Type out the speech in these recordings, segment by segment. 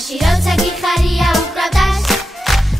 მაში როცა გიხარია უკრავდას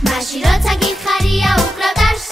მაში როცა გიხარია უკრავდას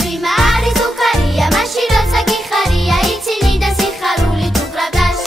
წვიმა არის უკარია მაში როცა გიხარია იცინი და სიხარულით უკრავდას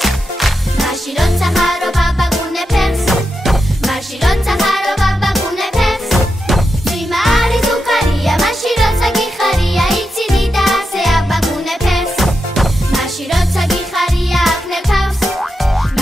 მაში როცა ხარო ბაბა გუნეფერს მაში როცა ხარო ბაბა გუნეფერს წვიმა არის უკარია მაში როცა გიხარია იცინი და ასე აბა გუნეფერს მაში როცა გიხარია აკნებავს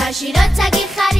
მაში როცა გიხარია